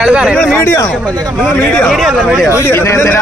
നിങ്ങൾ മീഡിയ ആണോ? നിങ്ങൾ മീഡിയ മീഡിയ പിന്നെ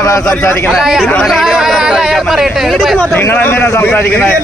സംസാരിക്കുന്നത്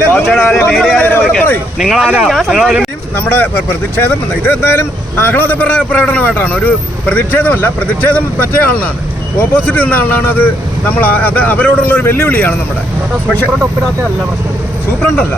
നിങ്ങളാരാ? നമ്മുടെ പ്ര- പ്രതിഷേധം എന്താ? ഇത് എന്തായാലും ആഹ്ലാദ പ്ര- പ്രകടനമായിട്ടാണ്. ഒരു പ്രതിഷേധമല്ല പ്രതിഷേധം മറ്റേ ആളിനാണ്. ഓപ്പോസിറ്റ് നിന്ന ആളിനാണ് അത് നമ്മൾ അത് അവരോടുള്ള ഒരു വെല്ലുവിളിയാണ് നമ്മുടെ. പക്ഷെ സൂപ്രണ്ടല്ല?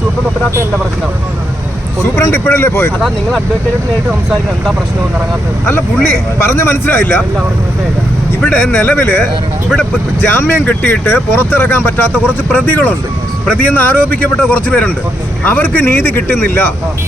സൂപ്രണ്ട് ഒപ്പിടാത്തല്ല പ്രശ്നം. സൂപ്രണ്ട് ഇപ്പോഴല്ലേ പോയത്? അതാ നിങ്ങൾ അഡ്വക്കേറ്റ് നേരിട്ട് സംസാരിക്കണം. എന്താ പ്രശ്നം ഇറങ്ങാത്തത്? അല്ല പുള്ളി പറഞ്ഞ് മനസ്സിലായില്ല. ഇവിടെ നിലവിൽ ഇവിടെ ജാമ്യം കിട്ടിയിട്ട് പുറത്തിറക്കാൻ പറ്റാത്ത കുറച്ച് പ്രതികളുണ്ട്. പ്രതി എന്ന് ആരോപിക്കപ്പെട്ട കുറച്ച് പേരുണ്ട്. അവർക്ക് നീതി കിട്ടുന്നില്ല.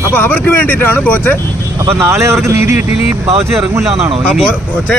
അപ്പൊ അവർക്ക് വേണ്ടിയിട്ടാണ് ബോച്ചെ അപ്പൊ നാളെ അവർക്ക് നീതി കിട്ടിയില്ല ഈ ബാവച്ച ഇറങ്ങൂല എന്നാണോ?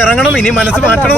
ഇറങ്ങണം ഇനി മനസ്സ് മാറ്റണം.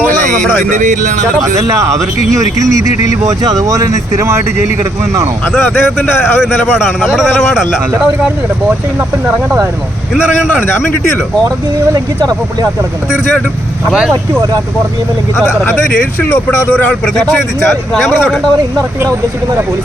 അതല്ല അവർക്ക് ഇനി ഒരിക്കലും നീതി കിട്ടിയില്ല ബോച്ച അതുപോലെ തന്നെ സ്ഥിരമായിട്ട് ജയിലിൽ കിടക്കുമെന്നാണോ? അത് അദ്ദേഹത്തിന്റെ നിലപാടാണ് നമ്മുടെ നിലപാടല്ല. ഇന്ന് അപ്പം ഇറങ്ങേണ്ടതായിരുന്നോ ഇന്ന് ഇറങ്ങേണ്ടതാണ് ജാമ്യം കിട്ടിയല്ലോ. തീർച്ചയായിട്ടും. അത് രജിസ്റ്ററിൽ ഒപ്പിടാതെ ഒരാൾ പ്രതിഷേധിച്ചാൽ ഞാൻ പറഞ്ഞോട്ടെ.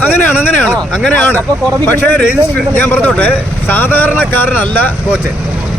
അങ്ങനെയാണ് അങ്ങനെയാണ് അങ്ങനെയാണ്. പക്ഷേ രജിസ്റ്റർ ഞാൻ പറഞ്ഞോട്ടെ സാധാരണക്കാരനല്ല കോച്ച്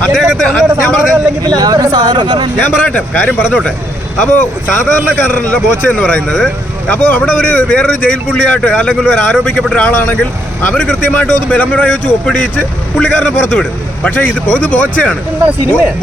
അദ്ദേഹത്തെ ഞാൻ പറഞ്ഞു. ഞാൻ പറയട്ടെ കാര്യം പറഞ്ഞോട്ടെ. അപ്പോൾ സാധാരണക്കാരനല്ല ബോച്ച എന്ന് പറയുന്നത്. അപ്പോൾ അവിടെ ഒരു വേറൊരു ജയിൽ പുള്ളിയായിട്ട് അല്ലെങ്കിൽ ഒരു ആരോപിക്കപ്പെട്ട ഒരാളാണെങ്കിൽ അവർ കൃത്യമായിട്ട് ഒന്ന് ബലം വെച്ച് ഒപ്പിടിച്ച് പുള്ളിക്കാരനെ പുറത്തുവിടും. പക്ഷേ ഇത് പൊതു ബോച്ചയാണ്.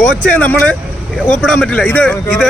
ബോച്ചയെ നമ്മൾ ഒപ്പിടാൻ പറ്റില്ല. ഇത് ഇത്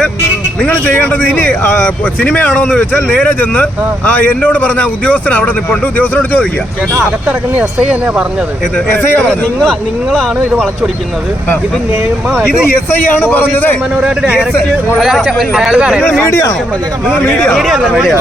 നിങ്ങൾ ചെയ്യേണ്ടത് ഇനി സിനിമയാണോ എന്ന് ചോദിച്ചാൽ നേരെ ചെന്ന് ആ. എന്നോട് പറഞ്ഞ ഉദ്യോഗസ്ഥൻ അവിടെ നിൽപ്പുണ്ട് ഉദ്യോഗസ്ഥനോട് ചോദിക്കുക. ചേട്ടാ അകത്തിറക്കുന്ന എസ് ഐ തന്നെയാ പറഞ്ഞത്. നിങ്ങൾ നിങ്ങളാണ് ഇത് വളച്ചൊടിക്കുന്നത്. ഇത് ഇത് എസ് ഐ ആണ് പറഞ്ഞത്. പോലീസ് അമ്മനോരായിട്ട് ഡയറക്റ്റ് നിങ്ങൾ മീഡിയ ആണോ? നിങ്ങൾ മീഡിയ മീഡിയ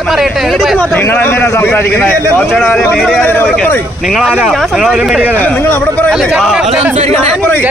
പിന്നെ എന്തിനാ സംസാരിക്കുന്നത് നിങ്ങൾ എന്തിനാ സംസാരിക്കുന്നത് മീഡിയ നിങ്ങൾ അവിടെ പറയല്ലേ ഞാൻ പറയും.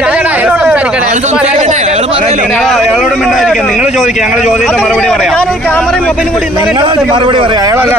നിങ്ങൾ അയാളോട് മിണ്ടായിരിക്കും. നിങ്ങൾ ചോദിക്കുക ഞങ്ങൾ ചോദ്യത്തിന് മറുപടി പറയാം. ഞാനൊരു ക്യാമറയും മൊബൈലും കൂടി ഇന്നാലെ നിങ്ങൾ മറുപടി പറയാം. അയാളല്ല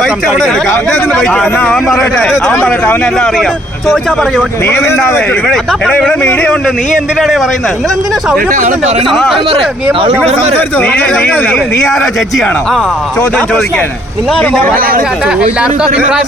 എന്നാ അവൻ പറയട്ടെ. അവൻ പറയട്ടെ. അവനെല്ലാം അറിയാം? ചോദിച്ചാ പറയോ. നീ മിണ്ടാതെ ഇവിടെ എടാ ഇവിടെ മീഡിയ ഉണ്ട്. നീ എന്തിനാടേ പറയുന്നത് നിങ്ങൾ നിങ്ങൾ നീ ആരാ ജഡ്ജിയാണോ ചോദ്യം ചോദിക്കാൻ എല്ലാവർക്കും അഭിപ്രായ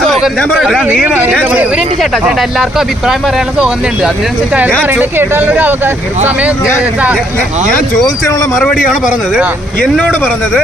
ചേട്ടാ. ചേട്ടാ എല്ലാവർക്കും അഭിപ്രായം പറയാനുള്ള ഉണ്ട് അതിനനുസരിച്ച് അയാൾ പറയുന്നത് സമയം ഞാൻ- ചോദിച്ചതിനുള്ള മറുപടിയാണ് പറഞ്ഞത്. എന്നോട് പറഞ്ഞത്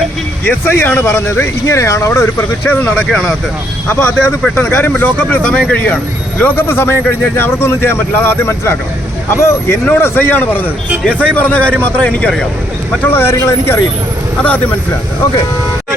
എസ് ഐ ആണ് പറഞ്ഞത്. ഇങ്ങനെയാണ് അവിടെ ഒരു പ്രതിഷേധം നടക്കുകയാണ് അത്. അപ്പൊ അദ്ദേഹം പെട്ടെന്ന് കാര്യം ലോക്കപ്പിൽ സമയം കഴിയുകയാണ്. ലോക്കപ്പ് സമയം കഴിഞ്ഞ് കഴിഞ്ഞാൽ അവർക്കൊന്നും ചെയ്യാൻ പറ്റില്ല. അത് ആദ്യം മനസ്സിലാക്കണം. അപ്പോൾ എന്നോട് എസ് ഐ ആണ് പറഞ്ഞത്. എസ് ഐ പറഞ്ഞ കാര്യം മാത്രമേ എനിക്കറിയാം മറ്റുള്ള കാര്യങ്ങൾ എനിക്കറിയില്ല. അതാദ്യം മനസ്സിലാക്കുക. ഓക്കെ.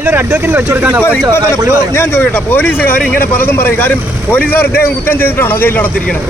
നല്ലൊരു അഡ്വക്കേറ്റ് വെച്ചു ഇപ്പൊ തന്നെ പോ- ഞാൻ ചോദിക്കട്ടെ പോലീസുകാർ ഇങ്ങനെ പലതും പറയും. കാര്യം പോലീസുകാർ ഇദ്ദേഹം കുറ്റം ചെയ്തിട്ടാണോ ജയിലിൽ അടച്ചിരിക്കുന്നത്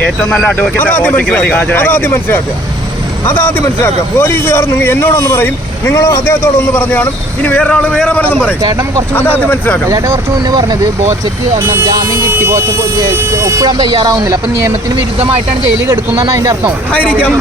ഏറ്റവും നല്ല അഡ്വക്കേറ്റ് അതാദ്യം മനസ്സിലാക്കുക അതാദ്യം മനസ്സിലാക്കുക. പോലീസുകാർ നിങ്ങൾ എന്നോടൊന്ന് പറയും നിങ്ങളോ അദ്ദേഹത്തോടൊന്ന് പറഞ്ഞു കാണും ഇനി വേറൊരാൾ വേറെ പലതും പറയും. ചേട്ടൻ കുറച്ച് അതാദ്യം മുന്നേ മനസ്സിലാക്കാം. ചേട്ടൻ കുറച്ച് മുന്നേ പറഞ്ഞത് ബോച്ചക്ക് അന്ന് ജാമ്യം കിട്ടി ബോച്ച ഒപ്പിടാൻ തയ്യാറാവുന്നില്ല. അപ്പൊ നിയമത്തിന് വിരുദ്ധമായിട്ടാണ് ജയിലിൽ കിടക്കുന്നതാണ് അതിന്റെ അർത്ഥം. ആയിരിക്കാം.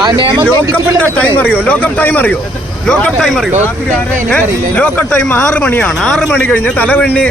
ആ നിയമം ലോക്കപ്പിന്റെ ടൈം അറിയോ? ലോക്കപ്പ് ടൈം അറിയോ? ലോക്കപ്പ് ടൈം അറിയോ? ലോക്കപ്പ് ടൈം ആറ് മണിയാണ്. ആറ് മണി കഴിഞ്ഞ് തലവെണ്ണി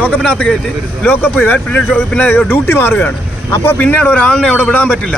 ലോക്കപ്പിനകത്ത് കയറ്റി ലോക്കപ്പ് ചെയ്താൽ പിന്നെ പിന്നെ ഡ്യൂട്ടി മാറുകയാണ്. അപ്പോൾ പിന്നീട് ഒരാളിനെ അവിടെ വിടാൻ പറ്റില്ല.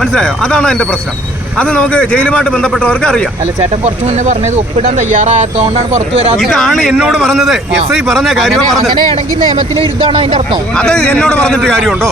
മനസ്സിലായോ? അതാണ് എന്റെ പ്രശ്നം. അത് നമുക്ക് ജയിലുമായിട്ട് ബന്ധപ്പെട്ടവർക്ക് അറിയാം. അല്ല ചേട്ടൻ കുറച്ച് മുന്നേ പറഞ്ഞത് ഒപ്പിടാൻ തയ്യാറായതുകൊണ്ടാണ് പുറത്തു വരാൻ ഇതാണ് എന്നോട് പറഞ്ഞത്. എസ് ഐ പറഞ്ഞ കാര്യം അങ്ങനെയാണെങ്കിൽ നിയമത്തിന് വിരുദ്ധമാണ് അതിന്റെ അർത്ഥം. അത് എന്നോട് പറഞ്ഞിട്ട് കാര്യമുണ്ടോ?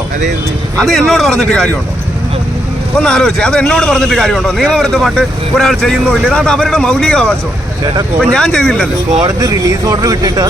അത് എന്നോട് പറഞ്ഞിട്ട് കാര്യമുണ്ടോ? ഒന്ന് ആലോചിച്ച്. അത് എന്നോട് പറഞ്ഞിട്ട് കാര്യമുണ്ടോ? നിയമവിരുദ്ധമായിട്ട് ഒരാൾ ചെയ്യുന്നോ ഇല്ല? അത് അവരുടെ മൗലിക അവകാശം ഇപ്പൊ ഞാൻ ചെയ്തില്ലല്ലോ. കോടതി റിലീസ് ഓർഡർ വിട്ടിട്ട്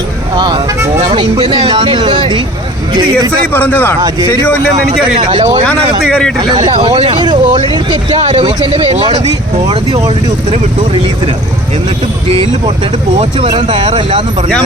ഇത് എസ് ഐ പറഞ്ഞതാണ്. ശരിയോ ഇല്ലെന്ന് എനിക്കറിയില്ല. ഞാൻ അകത്ത് കയറിയിട്ടില്ല. ഓൾറെഡി ഓൾറെഡി ഒരു ആരോപിച്ചതിന്റെ പേരിലാണ്. കോടതി കോടതി ഓൾറെഡി ഉത്തരവിട്ടു റിലീസിന്. എന്നിട്ടും ജയിലിൽ പുറത്തേട്ട് പോച്ച് വരാൻ തയ്യാറല്ല എന്ന് പറഞ്ഞു?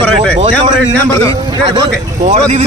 ഓക്കെ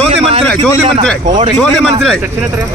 ചോദ്യം മനസ്സിലായി ചോദ്യം മനസ്സിലായി. ചോദ്യം മനസ്സിലായി.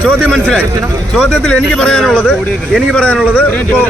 ചോദ്യം മനസ്സിലായി. ചോദ്യത്തിൽ എനിക്ക് പറയാനുള്ളത് എനിക്ക് പറയാനുള്ളത് ഇപ്പോ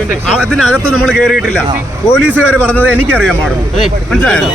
അതിനകത്ത് നമ്മൾ കയറിയിട്ടില്ല. പോലീസുകാർ പറഞ്ഞത് എനിക്കറിയാൻ പാടുള്ളൂ. മനസ്സിലായോ?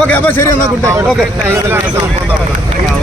ഓക്കെ അപ്പൊ ശരി എന്നാ ഗുഡ് നൈറ്റ്. ഓക്കെ